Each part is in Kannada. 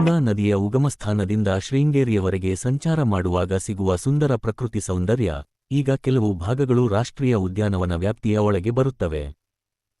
ತುಂಗಾ ನದಿಯ ಉಗಮಸ್ಥಾನದಿಂದ ಶೃಂಗೇರಿಯವರೆಗೆ ಸಂಚಾರ ಮಾಡುವಾಗ ಸಿಗುವ ಸುಂದರ ಪ್ರಕೃತಿ ಸೌಂದರ್ಯ, ಈಗ ಕೆಲವು ಭಾಗಗಳು ರಾಷ್ಟ್ರೀಯ ಉದ್ಯಾನವನ ವ್ಯಾಪ್ತಿಯ ಒಳಗೆ ಬರುತ್ತವೆ.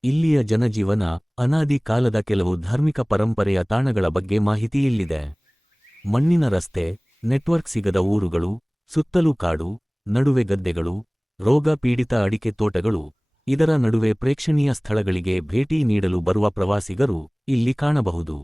ಇಲ್ಲಿಯ ಜನಜೀವನ, ಅನಾದಿ ಕಾಲದ ಕೆಲವು ಧಾರ್ಮಿಕ ಪರಂಪರೆಯ ತಾಣಗಳ ಬಗ್ಗೆ ಮಾಹಿತಿ ಇಲ್ಲಿದೆ. ಮಣ್ಣಿನ ರಸ್ತೆ, ನೆಟ್ವರ್ಕ್ ಸಿಗದ ಊರುಗಳು, ಸುತ್ತಲೂ ಕಾಡು, ನಡುವೆ ಗದ್ದೆಗಳು, ರೋಗ ಪೀಡಿತ ಅಡಿಕೆ ತೋಟಗಳು, ಇದರ ನಡುವೆ ಪ್ರೇಕ್ಷಣೀಯ ಸ್ಥಳಗಳಿಗೆ ಭೇಟಿ ನೀಡಲು ಬರುವ ಪ್ರವಾಸಿಗರು ಇಲ್ಲಿ ಕಾಣಬಹುದು.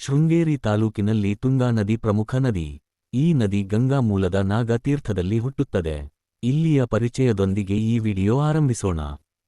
ಶೃಂಗೇರಿ ತಾಲೂಕಿನಲ್ಲಿ ತುಂಗಾ ನದಿ ಪ್ರಮುಖ ನದಿ. ಈ ನದಿ ಗಂಗಾ ಮೂಲದ ನಾಗತೀರ್ಥದಲ್ಲಿ ಹುಟ್ಟುತ್ತದೆ. ಇಲ್ಲಿಯ ಪರಿಚಯದೊಂದಿಗೆ ಈ ವಿಡಿಯೋ ಆರಂಭಿಸೋಣ.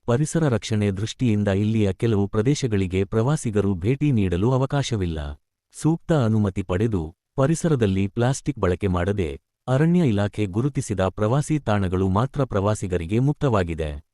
ಪರಿಸರ ರಕ್ಷಣೆ ದೃಷ್ಟಿಯಿಂದ ಇಲ್ಲಿಯ ಕೆಲವು ಪ್ರದೇಶಗಳಿಗೆ ಪ್ರವಾಸಿಗರು ಭೇಟಿ ನೀಡಲು ಅವಕಾಶವಿಲ್ಲ. ಸೂಕ್ತ ಅನುಮತಿ ಪಡೆದು ಪರಿಸರದಲ್ಲಿ ಪ್ಲಾಸ್ಟಿಕ್ ಬಳಕೆ ಮಾಡದೆ ಅರಣ್ಯ ಇಲಾಖೆ ಗುರುತಿಸಿದ ಪ್ರವಾಸಿ ತಾಣಗಳು ಮಾತ್ರ ಪ್ರವಾಸಿಗರಿಗೆ ಮುಕ್ತವಾಗಿದೆ.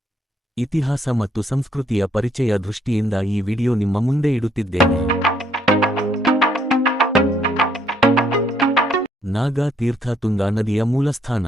ಇತಿಹಾಸ ಮತ್ತು ಸಂಸ್ಕೃತಿಯ ಪರಿಚಯ ದೃಷ್ಟಿಯಿಂದ ಈ ವಿಡಿಯೋ ನಿಮ್ಮ ಮುಂದೆ ಇಡುತ್ತಿದ್ದೇನೆ. ನಾಗ ತೀರ್ಥ ತುಂಗಾ ನದಿಯ ಮೂಲಸ್ಥಾನ.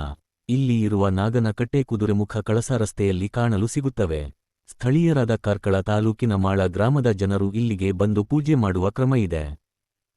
ಇಲ್ಲಿ ಇರುವ ನಾಗನ ಕಟ್ಟೆ ಕುದುರೆಮುಖ ಕಳಸ ರಸ್ತೆಯಲ್ಲಿ ಕಾಣಲು ಸಿಗುತ್ತವೆ. ಸ್ಥಳೀಯರಾದ ಕಾರ್ಕಳ ತಾಲೂಕಿನ ಮಾಳ ಗ್ರಾಮದ ಜನರು ಇಲ್ಲಿಗೆ ಬಂದು ಪೂಜೆ ಮಾಡುವ ಕ್ರಮ ಇದೆ.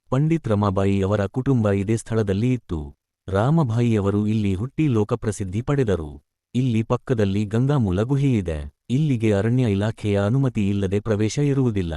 ಪಂಡಿತ್ ರಮಾಬಾಯಿ ಅವರ ಕುಟುಂಬ ಇದೇ ಸ್ಥಳದಲ್ಲಿ ಇತ್ತು. ರಾಮಭಾಯಿಯವರು ಇಲ್ಲಿ ಹುಟ್ಟಿ ಲೋಕಪ್ರಸಿದ್ಧಿ ಪಡೆದರು. ಇಲ್ಲಿ ಪಕ್ಕದಲ್ಲಿ ಗಂಗಾಮೂಲ ಗುಹೆಯಿದೆ. ಇಲ್ಲಿಗೆ ಅರಣ್ಯ ಇಲಾಖೆಯ ಅನುಮತಿ ಇಲ್ಲದೆ ಪ್ರವೇಶ ಇರುವುದಿಲ್ಲ.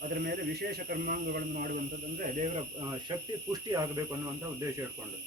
ಅದರ ಮೇಲೆ ವಿಶೇಷ ಕರ್ಮಾಂಗಗಳನ್ನು ಮಾಡುವಂಥದ್ದು ಅಂದರೆ ದೇವರ ಶಕ್ತಿ ಪುಷ್ಟಿ ಆಗಬೇಕು ಅನ್ನುವಂಥ ಉದ್ದೇಶ ಇಟ್ಕೊಂಡು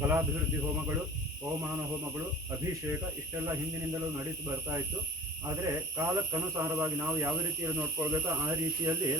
ಫಲಾಭಿವೃದ್ಧಿ ಹೋಮಗಳು ಹೋಮಾನ ಹೋಮಗಳು, ಅಭಿಷೇಕ, ಇಷ್ಟೆಲ್ಲ ಹಿಂದಿನಿಂದಲೂ ನಡೀತು, ಬರ್ತಾ ಇತ್ತು. ಆದರೆ ಕಾಲಕ್ಕನುಸಾರವಾಗಿ ನಾವು ಯಾವ ರೀತಿಯಲ್ಲಿ ನೋಡ್ಕೊಳ್ಬೇಕು ಆ ರೀತಿಯಲ್ಲಿ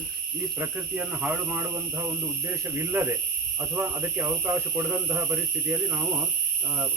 ಈ ಪ್ರಕೃತಿಯನ್ನು ಹಾಳು ಮಾಡುವಂತಹ ಒಂದು ಉದ್ದೇಶವಿಲ್ಲದೆ ಅಥವಾ ಅದಕ್ಕೆ ಅವಕಾಶ ಕೊಡದಂತಹ ಪರಿಸ್ಥಿತಿಯಲ್ಲಿ ನಾವು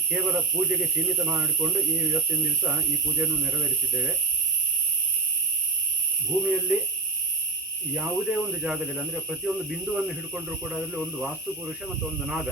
ಕೇವಲ ಪೂಜೆಗೆ ಸೀಮಿತ ಮಾಡಿಕೊಂಡು ಈ ಇವತ್ತಿನ ದಿವಸ ಈ ಪೂಜೆಯನ್ನು ನೆರವೇರಿಸಿದ್ದೇವೆ. ಭೂಮಿಯಲ್ಲಿ ಯಾವುದೇ ಒಂದು ಜಾಗದಲ್ಲಿ, ಅಂದರೆ ಪ್ರತಿಯೊಂದು ಬಿಂದುವನ್ನು ಹಿಡ್ಕೊಂಡ್ರೂ ಕೂಡ ಅದರಲ್ಲಿ ಒಂದು ವಾಸ್ತು ಪುರುಷ ಮತ್ತು ಒಂದು ನಾಗ.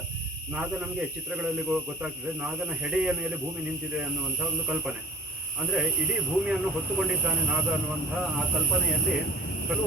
ನಾಗ ನಮಗೆ ಚಿತ್ರಗಳಲ್ಲಿ ಗೊತ್ತಾಗ್ತದೆ. ನಾಗನ ಹೆಡೆಯ ಮೇಲೆ ಭೂಮಿ ನಿಂತಿದೆ ಅನ್ನುವಂಥ ಒಂದು ಕಲ್ಪನೆ. ಅಂದರೆ ಇಡೀ ಭೂಮಿಯನ್ನು ಹೊತ್ತುಕೊಂಡಿದ್ದಾನೆ ನಾಗ ಅನ್ನುವಂಥ ಆ ಕಲ್ಪನೆಯಲ್ಲಿ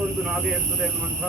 ಒಂದು ನಾಗ ಇರ್ತದೆ ಅನ್ನುವಂಥ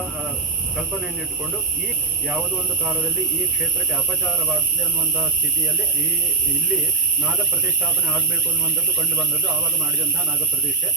ಕಲ್ಪನೆಯನ್ನು ಇಟ್ಟುಕೊಂಡು ಈ ಯಾವುದೋ ಒಂದು ಕಾಲದಲ್ಲಿ ಈ ಕ್ಷೇತ್ರಕ್ಕೆ ಅಪಚಾರವಾಗ್ತದೆ ಅನ್ನುವಂಥ ಸ್ಥಿತಿಯಲ್ಲಿ ಈ, ಇಲ್ಲಿ ನಾಗ ಪ್ರತಿಷ್ಠಾಪನೆ ಆಗಬೇಕು ಅನ್ನುವಂಥದ್ದು ಕಂಡು ಬಂದದ್ದು ಆವಾಗ ಮಾಡಿದಂಥ ನಾಗ ಪ್ರತಿಷ್ಠೆ.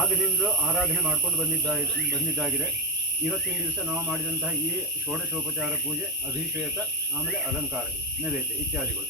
ಆಗಲಿಂದಲೂ ಆರಾಧನೆ ಮಾಡ್ಕೊಂಡು ಬಂದಿದ್ದ, ಬಂದಿದ್ದಾಗಿದೆ. ಇವತ್ತಿನ ದಿವಸ ನಾವು ಮಾಡಿದಂತಹ ಈ ಷೋಡಶೋಪಚಾರ ಪೂಜೆ, ಅಭಿಷೇಕ, ಆಮೇಲೆ ಅಲಂಕಾರ, ನೈವೇದ್ಯ ಇತ್ಯಾದಿಗಳು.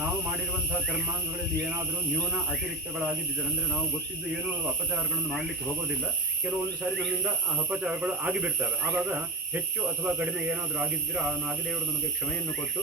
ನಾವು ಮಾಡಿರುವಂತಹ ಕರ್ಮಾಂಗಗಳಲ್ಲಿ ಏನಾದರೂ ನ್ಯೂನ ಅತಿರಿಕ್ತಗಳಾಗಿದ್ದರೆ ಅಂದರೆ ನಾವು ಗೊತ್ತಿದ್ದು ಏನೂ ಅಪಚಾರಗಳನ್ನು ಮಾಡಲಿಕ್ಕೆ ಹೋಗೋದಿಲ್ಲ. ಕೆಲವೊಂದು ಸಾರಿ ನಮ್ಮಿಂದ ಆ ಅಪಚಾರಗಳು ಆಗಿಬಿಡ್ತಾರೆ. ಆವಾಗ ಹೆಚ್ಚು ಅಥವಾ ಕಡಿಮೆ ಏನಾದರೂ ಆಗಿದ್ದರೆ ಆ ನಾಗದೇವರು ನಮಗೆ ಕ್ಷಮೆಯನ್ನು ಕೊಟ್ಟು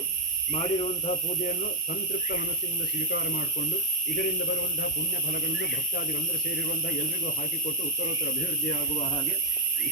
ಮಾಡಿರುವಂತಹ ಪೂಜೆಯನ್ನು ಸಂತೃಪ್ತ ಮನಸ್ಸಿನಿಂದ ಸ್ವೀಕಾರ ಮಾಡಿಕೊಂಡು ಇದರಿಂದ ಬರುವಂತಹ ಪುಣ್ಯ ಫಲಗಳನ್ನು ಭಕ್ತಾದಿ ಅಂದರೆ ಸೇರಿರುವಂತಹ ಎಲ್ಲರಿಗೂ ಹಾಕಿಕೊಟ್ಟು ಉತ್ತರೋತ್ತರ ಅಭಿವೃದ್ಧಿ ಆಗುವ ಹಾಗೆ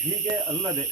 ಹೀಗೆ ಅಲ್ಲದೆ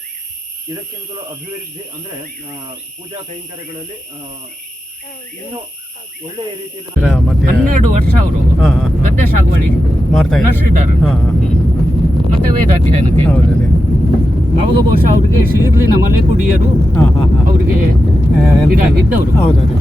ಇದಕ್ಕಿಂತಲೂ ಅಭಿವೃದ್ಧಿ ಅಂದರೆ ಪೂಜಾ ಕೈಂಕರ್ಯಗಳಲ್ಲಿ ಇನ್ನೂ ಒಳ್ಳೆಯ ರೀತಿಯಲ್ಲಿ ಹನ್ನೆರಡು ವರ್ಷ ಅವರು. ಗದ್ದೆ ಸಾಗುವಳಿ ಮಾಡ್ತಾ ಇದ್ದಾರೆ. ಮತ್ತೆ ವೇದಾಧ್ಯಯನಕ್ಕೆ ಅವಾಗ ಬಹುಶಃ ಅವರಿಗೆ ಶೀರ್ಲಿನ ಮಲೆ ಕುಡಿಯರು. ಅವರಿಗೆ ಆ, help ಇದಾಗಿದ್ದವರು. ಹೌದು ಅದೇ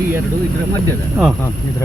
ಈ ಎರಡು ಇದರ ಮಧ್ಯದ ಹಾ ಹಾ ಇದರ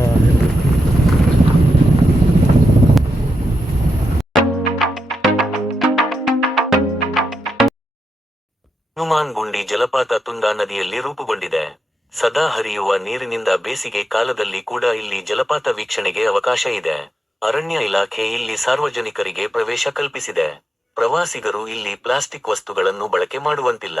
ಹನುಮಾನ್ ಗುಂಡಿ ಜಲಪಾತ ತುಂಗಾ ನದಿಯಲ್ಲಿ ರೂಪುಗೊಂಡಿದೆ ಸದಾ ಹರಿಯುವ ನೀರಿನಿಂದ ಬೇಸಿಗೆ ಕಾಲದಲ್ಲಿ ಕೂಡ ಇಲ್ಲಿ ಜಲಪಾತ ವೀಕ್ಷಣೆಗೆ ಅವಕಾಶ ಇದೆ. ಅರಣ್ಯ ಇಲಾಖೆ ಇಲ್ಲಿ ಸಾರ್ವಜನಿಕರಿಗೆ ಪ್ರವೇಶ ಕಲ್ಪಿಸಿದೆ. ಪ್ರವಾಸಿಗರು ಇಲ್ಲಿ ಪ್ಲಾಸ್ಟಿಕ್ ವಸ್ತುಗಳನ್ನು ಬಳಕೆ ಮಾಡುವಂತಿಲ್ಲ.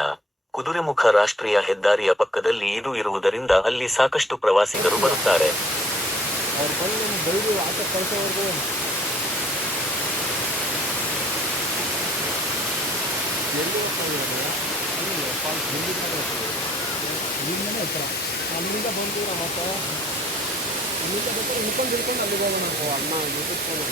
ಕುದುರೆಮುಖ ರಾಷ್ಟ್ರೀಯ ಹೆದ್ದಾರಿಯ ಪಕ್ಕದಲ್ಲಿ ಇದು ಇರುವುದರಿಂದ ಅಲ್ಲಿ ಸಾಕಷ್ಟು ಪ್ರವಾಸಿಗರು ಬರುತ್ತಾರೆ.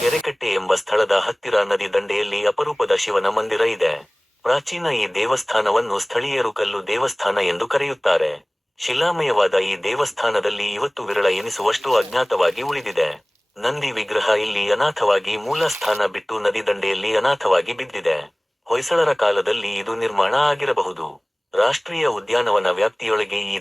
ಕೆರೆಕಟ್ಟೆ ಎಂಬ ಸ್ಥಳದ ಹತ್ತಿರ ನದಿ ದಂಡೆಯಲ್ಲಿ ಅಪರೂಪದ ಶಿವನ ಮಂದಿರ ಇದೆ. ಪ್ರಾಚೀನ ಈ ದೇವಸ್ಥಾನವನ್ನು ಸ್ಥಳೀಯರು ಕಲ್ಲು ದೇವಸ್ಥಾನ ಎಂದು ಕರೆಯುತ್ತಾರೆ. ಶಿಲಾಮಯವಾದ ಈ ದೇವಸ್ಥಾನದಲ್ಲಿ ಇವತ್ತು ವಿರಳ ಎನಿಸುವಷ್ಟು ಅಜ್ಞಾತವಾಗಿ ಉಳಿದಿದೆ. ನಂದಿ ವಿಗ್ರಹ ಇಲ್ಲಿ ಅನಾಥವಾಗಿ ಮೂಲ ಸ್ಥಾನ ಬಿಟ್ಟು ನದಿ ದಂಡೆಯಲ್ಲಿ ಅನಾಥವಾಗಿ ಬಿದ್ದಿದೆ. ಹೊಯ್ಸಳರ ಕಾಲದಲ್ಲಿ ಇದು ನಿರ್ಮಾಣ ಆಗಿರಬಹುದು. ರಾಷ್ಟ್ರೀಯ ಉದ್ಯಾನವನ ವ್ಯಾಪ್ತಿಯೊಳಗೆ ಈ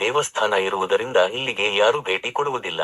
ದೇವಸ್ಥಾನ ಇರುವುದರಿಂದ ಇಲ್ಲಿಗೆ ಯಾರೂ ಭೇಟಿ ಕೊಡುವುದಿಲ್ಲ.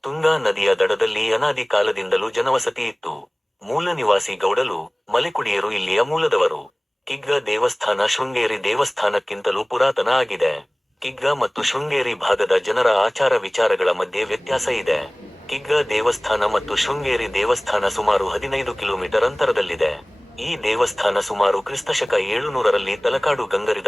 ತುಂಗಾ ನದಿಯ ದಡದಲ್ಲಿ ಅನಾದಿ ಕಾಲದಿಂದಲೂ ಜನವಸತಿ ಇತ್ತು. ಮೂಲ ನಿವಾಸಿ ಗೌಡಲು, ಮಲೆಕುಡಿಯರು ಇಲ್ಲಿಯ ಮೂಲದವರು. ಕಿಗ್ಗ ದೇವಸ್ಥಾನ ಶೃಂಗೇರಿ ದೇವಸ್ಥಾನಕ್ಕಿಂತಲೂ ಪುರಾತನ ಆಗಿದೆ. ಕಿಗ್ಗ ಮತ್ತು ಶೃಂಗೇರಿ ಭಾಗದ ಜನರ ಆಚಾರ ವಿಚಾರಗಳ ಮಧ್ಯೆ ವ್ಯತ್ಯಾಸ ಇದೆ. ಕಿಗ್ಗ ದೇವಸ್ಥಾನ ಮತ್ತು ಶೃಂಗೇರಿ ದೇವಸ್ಥಾನ ಸುಮಾರು ಹದಿನೈದು ಕಿಲೋಮೀಟರ್ ಅಂತರದಲ್ಲಿದೆ. ಈ ದೇವಸ್ಥಾನ ಸುಮಾರು ಕ್ರಿಸ್ತಶಕ ಏಳುನೂರರಲ್ಲಿ ತಲಕಾಡು ಗಂಗರಿದ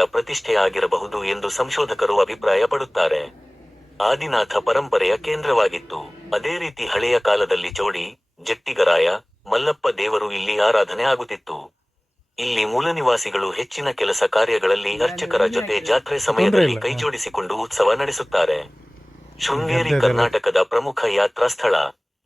ಪ್ರತಿಷ್ಠೆಯಾಗಿರಬಹುದು ಎಂದು ಸಂಶೋಧಕರು ಅಭಿಪ್ರಾಯಪಡುತ್ತಾರೆ. ಆದಿನಾಥ ಪರಂಪರೆಯ ಕೇಂದ್ರವಾಗಿತ್ತು. ಅದೇ ರೀತಿ ಹಳೆಯ ಕಾಲದಲ್ಲಿ ಚೋಡಿ ಜಟ್ಟಿಗರಾಯ ಮಲ್ಲಪ್ಪ ದೇವರು ಇಲ್ಲಿ ಆರಾಧನೆ ಆಗುತ್ತಿತ್ತು. ಇಲ್ಲಿ ಮೂಲನಿವಾಸಿಗಳು ಹೆಚ್ಚಿನ ಕೆಲಸ ಕಾರ್ಯಗಳಲ್ಲಿ ಅರ್ಚಕರ ಜೊತೆ ಜಾತ್ರೆ ಸಮಯದಲ್ಲಿ ಕೈಜೋಡಿಸಿಕೊಂಡು ಉತ್ಸವ ನಡೆಸುತ್ತಾರೆ. ಶೃಂಗೇರಿ ಕರ್ನಾಟಕದ ಪ್ರಮುಖ ಯಾತ್ರಾ ಸ್ಥಳ.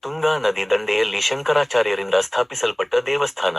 ತುಂಗಾ ನದಿ ದಂಡೆಯಲ್ಲಿ ಶಂಕರಾಚಾರ್ಯರಿಂದ ಸ್ಥಾಪಿಸಲ್ಪಟ್ಟ ದೇವಸ್ಥಾನ.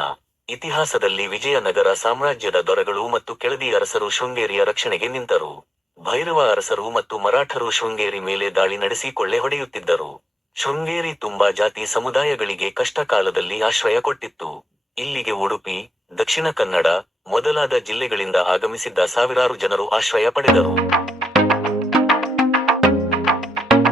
ಇತಿಹಾಸದಲ್ಲಿ ವಿಜಯನಗರ ಸಾಮ್ರಾಜ್ಯದ ದೊರೆಗಳು ಮತ್ತು ಕೆಳದಿ ಅರಸರು ಶೃಂಗೇರಿಯ ರಕ್ಷಣೆಗೆ ನಿಂತರು. ಭೈರವ ಅರಸರು ಮತ್ತು ಮರಾಠರು ಶೃಂಗೇರಿ ಮೇಲೆ ದಾಳಿ ನಡೆಸಿ ಕೊಳ್ಳೆ ಹೊಡೆಯುತ್ತಿದ್ದರು. ಶೃಂಗೇರಿ ತುಂಬಾ ಜಾತಿ ಸಮುದಾಯಗಳಿಗೆ ಕಷ್ಟಕಾಲದಲ್ಲಿ ಆಶ್ರಯ ಕೊಟ್ಟಿತ್ತು. ಇಲ್ಲಿಗೆ ಉಡುಪಿ, ದಕ್ಷಿಣ ಕನ್ನಡ, ಮೊದಲಾದ ಜಿಲ್ಲೆಗಳಿಂದ ಆಗಮಿಸಿದ್ದ ಸಾವಿರಾರು ಜನರು ಆಶ್ರಯ ಪಡೆದರು.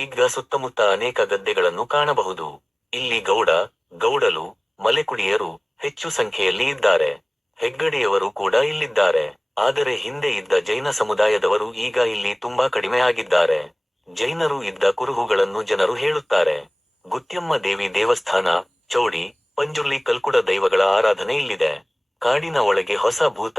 ಕಿಗ್ಗ ಸುತ್ತಮುತ್ತ ಅನೇಕ ಗದ್ದೆಗಳನ್ನು ಕಾಣಬಹುದು. ಇಲ್ಲಿ ಗೌಡ, ಗೌಡಲು, ಮಲೆಕುಡಿಯರು ಹೆಚ್ಚು ಸಂಖ್ಯೆಯಲ್ಲಿ ಇದ್ದಾರೆ. ಹೆಗ್ಗಡೆಯವರು ಕೂಡ ಇಲ್ಲಿದ್ದಾರೆ. ಆದರೆ ಹಿಂದೆ ಇದ್ದ ಜೈನ ಸಮುದಾಯದವರು ಈಗ ಇಲ್ಲಿ ತುಂಬಾ ಕಡಿಮೆ ಆಗಿದ್ದಾರೆ. ಜೈನರು ಇದ್ದ ಕುರುಹುಗಳನ್ನು ಜನರು ಹೇಳುತ್ತಾರೆ. ಗುತ್ಯಮ್ಮ ದೇವಿ ದೇವಸ್ಥಾನ, ಚೌಡಿ, ಪಂಜುರ್ಲಿ ಕಲ್ಕುಡ ದೈವಗಳ ಆರಾಧನೆ ಇಲ್ಲಿದೆ. ಕಾಡಿನ ಒಳಗೆ ಹೊಸ ಭೂತ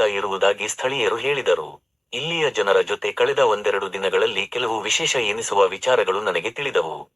ಇರುವುದಾಗಿ ಸ್ಥಳೀಯರು ಹೇಳಿದರು. ಇಲ್ಲಿಯ ಜನರ ಜೊತೆ ಕಳೆದ ಒಂದೆರಡು ದಿನಗಳಲ್ಲಿ ಕೆಲವು ವಿಶೇಷ ಎನಿಸುವ ವಿಚಾರಗಳು ನನಗೆ ತಿಳಿದವು.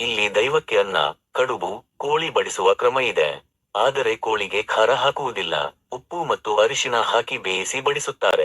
ಇಲ್ಲಿ ದೈವಕ್ಕೆ ಅನ್ನ, ಕಡುಬು, ಕೋಳಿ ಬಡಿಸುವ ಕ್ರಮ ಇದೆ. ಆದರೆ ಕೋಳಿಗೆ ಖಾರ ಹಾಕುವುದಿಲ್ಲ. ಉಪ್ಪು ಮತ್ತು ಅರಿಶಿನ ಹಾಕಿ ಬೇಯಿಸಿ ಬಡಿಸುತ್ತಾರೆ.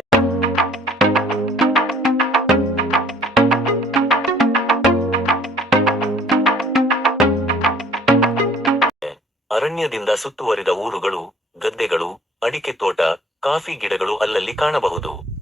ಅರಣ್ಯದಿಂದ ಸುತ್ತುವರಿದ ಊರುಗಳು, ಗದ್ದೆಗಳು, ಅಡಿಕೆ ತೋಟ, ಕಾಫಿ ಗಿಡಗಳು ಅಲ್ಲಲ್ಲಿ ಕಾಣಬಹುದು.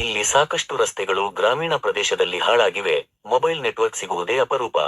ಇಲ್ಲಿ ಸಾಕಷ್ಟು ರಸ್ತೆಗಳು ಗ್ರಾಮೀಣ ಪ್ರದೇಶದಲ್ಲಿ ಹಾಳಾಗಿವೆ. ಮೊಬೈಲ್ ನೆಟ್ವರ್ಕ್ ಸಿಗುವುದೇ ಅಪರೂಪ.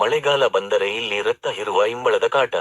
ಮಳೆಗಾಲ ಬಂದರೆ ಇಲ್ಲಿ ರಕ್ತ ಹಿರುವ ಇಂಬಳದ ಕಾಟ.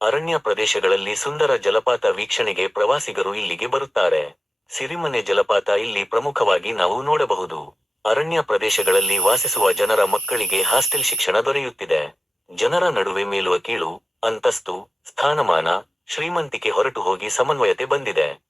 ಅರಣ್ಯ ಪ್ರದೇಶಗಳಲ್ಲಿ ಸುಂದರ ಜಲಪಾತ ವೀಕ್ಷಣೆಗೆ ಪ್ರವಾಸಿಗರು ಇಲ್ಲಿಗೆ ಬರುತ್ತಾರೆ. ಸಿರಿಮನೆ ಜಲಪಾತ ಇಲ್ಲಿ ಪ್ರಮುಖವಾಗಿ ನಾವು ನೋಡಬಹುದು. ಅರಣ್ಯ ಪ್ರದೇಶಗಳಲ್ಲಿ ವಾಸಿಸುವ ಜನರ ಮಕ್ಕಳಿಗೆ ಹಾಸ್ಟೆಲ್ ಶಿಕ್ಷಣ ದೊರೆಯುತ್ತಿದೆ. ಜನರ ನಡುವೆ ಮೇಲುವ ಕೀಳು, ಅಂತಸ್ತು, ಸ್ಥಾನಮಾನ, ಶ್ರೀಮಂತಿಕೆ ಹೊರಟು ಹೋಗಿ ಸಮನ್ವಯತೆ ಬಂದಿದೆ.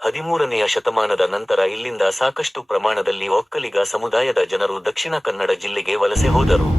ಹದಿಮೂರನೆಯ ಶತಮಾನದ ನಂತರ ಇಲ್ಲಿಂದ ಸಾಕಷ್ಟು ಪ್ರಮಾಣದಲ್ಲಿ ಒಕ್ಕಲಿಗ ಸಮುದಾಯದ ಜನರು ದಕ್ಷಿಣ ಕನ್ನಡ ಜಿಲ್ಲೆಗೆ ವಲಸೆ ಹೋದರು.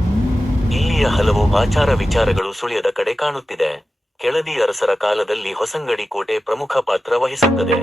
ಇಲ್ಲಿಯ ಹಲವು ಆಚಾರ ವಿಚಾರಗಳು ಸುಳಿಯದ ಕಡೆ ಕಾಣುತ್ತಿದೆ. ಕೆಳದಿ ಅರಸರ ಕಾಲದಲ್ಲಿ ಹೊಸಂಗಡಿ ಕೋಟೆ ಪ್ರಮುಖ ಪಾತ್ರ ವಹಿಸುತ್ತದೆ.